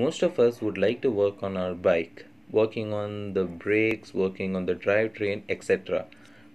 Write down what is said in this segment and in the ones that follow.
Most of us would like to work on our bike, working on the brakes, working on the drivetrain, etc.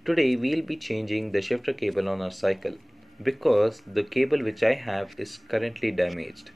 Today we'll be changing the shifter cable on our cycle because the cable which I have is currently damaged.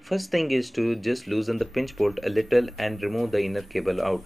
First thing is to just loosen the pinch bolt a little and remove the inner cable out.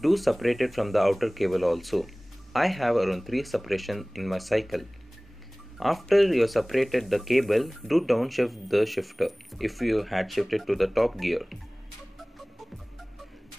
Do separate it from the outer cable also. I have around 3 separation in my cycle. After you separated the cable, do downshift the shifter if you had shifted to the top gear.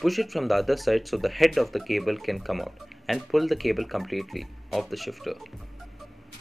Push it from the other side so the head of the cable can come out and pull the cable completely off the shifter.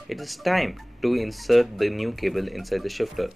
It is time to insert the new cable inside the shifter.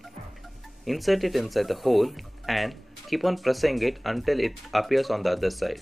Insert it inside the hole and keep on pressing it until it appears on the other side.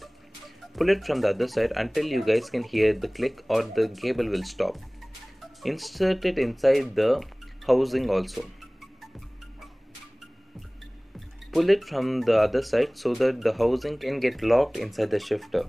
Pull it from the other side until you guys can hear the click or the cable will stop. Insert it inside the housing also. Pull it from the other side so that the housing can get locked inside the shifter.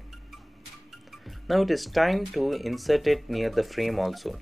Now it is time to insert it near the frame also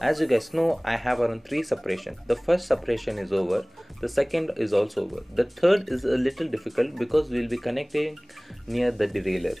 as you guys know I have around three separation. The first separation is over. The second is also over. The third is a little difficult because we'll be connecting near the derailleur.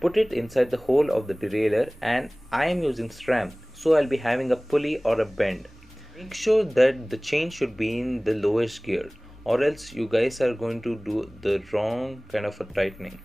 Put it inside the hole of the derailleur and I am using SRAM so I'll be having a pulley or a bend. Make sure that the chain should be in the lowest gear or else you guys are going to do the wrong kind of a tightening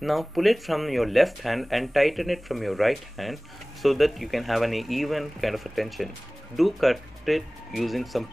now pull it from your left hand and tighten it from your right hand so that you can have an even kind of a tension. Do cut it using some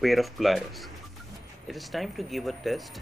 pair of pliers. It is time to give a test.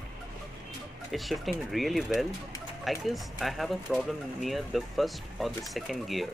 It's shifting really well. I guess I have a problem near the first or the second gear.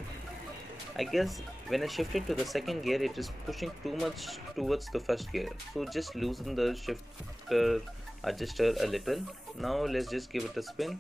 I guess when I shift it to the second gear it is pushing too much towards the first gear. So just loosen the shifter adjuster a little. Now let's just give it a spin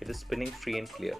it is spinning free and clear.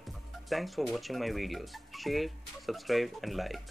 Thanks for watching my videos. Share, subscribe and like.